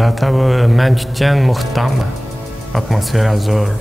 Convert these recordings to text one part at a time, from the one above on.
data bu men kutgan muhitdanmi atmosfera zo'r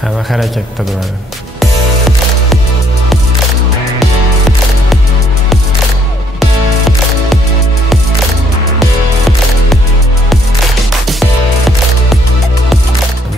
hamma harakatda turadi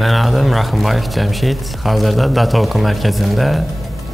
men adım rahimbayev jamshid hozirda data o'quv markazida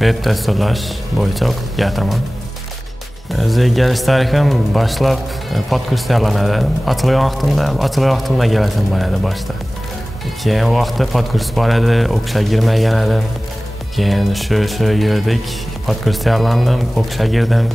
veb dasturlash bo'yicha o'qib kelyapman o'ziga kelish tarixim boshlab e, podkurs tayyorlanadi. Ochilgan vaqtimda ochilgan vaqtimda kelasim bor edi keyin vaqtda podkurs boradi, o'qishga girmagan edim. Keyin shu shu yurdik podkurs tayyorlandim o'qishga girdim.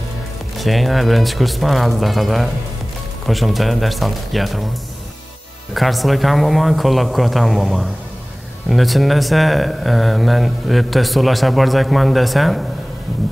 Keyin birinchi kursman hozir datada qo'shimcha dars olib kelyapman. Qarshilik ham bo'lmagan qo'llab quvvat ham bo'lmagan nechun desa e, men veb dasturlashga borjakman desam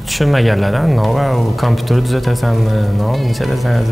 tushunmaganlar nova u kompyuterni tuzatasanmi? No necha desangiz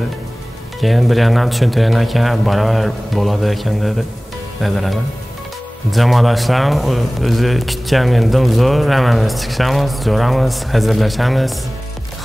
keyin bir yandan tushuntirgan ekan barobar bo'ladi ekan dedi dedilar jamoadoshlarim o'zi kutgan men dim zo'r hammamiz chiqishamiz jo'ramiz hazillashamiz.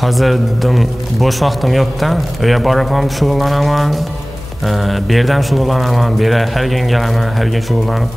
Hozir dim bo'sh vaqtim yo'qda uyga borib ham shug'ullanaman e, bu yerda ham shug'ullanaman bu yerga har kun kelaman har kun shug'ullanib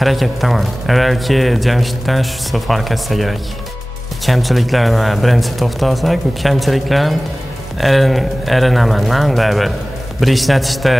harakatdaman avvalgi jamshiddan shu farq etsa kerak. Kamchiliklarini birinchi to'xtalsak bu kamchiliklarim erinamanda bir bir ishlatishda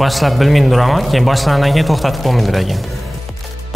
boshlab bilmay turaman keyin boshlagandan keyin to'xtatib qo'ymaydir ekan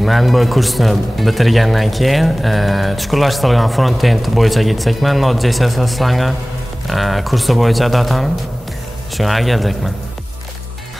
man bu kursni bitirgandan keyin e, chuqurlashtirilgan front end bo'yicha ketsakman man node.js e, kursi bo'yicha datani shunga keldikman.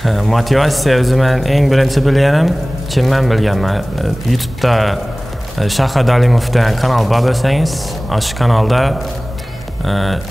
E, motivatsiya o'zi man eng birinchi bilganim kimman bilganman. Youtubeda shahar dalimov degan kanal bor bo'lsangiz shu kanalda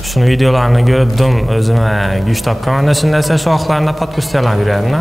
shuni videolarini ko'rib dum o'zimga kuch topganman shunday desa shu vaqtlarda podkurs tayyorlab yurardim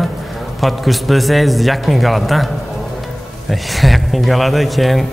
podkurs bilsangiz yak ming qoladida yak ming keyin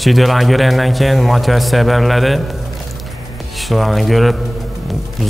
shu videolarni ko'rgandan keyin motivatsiya beriladi shularni ko'rib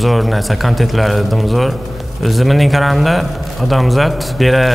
zo'r narsa kontentlar dim zo'r o'zimning qaramda odamzod beri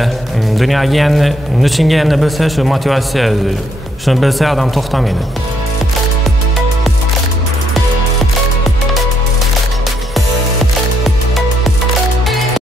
dunyoga endi nechunga endi bilsa shu motivatsiya шын білсе адам тоқтамайды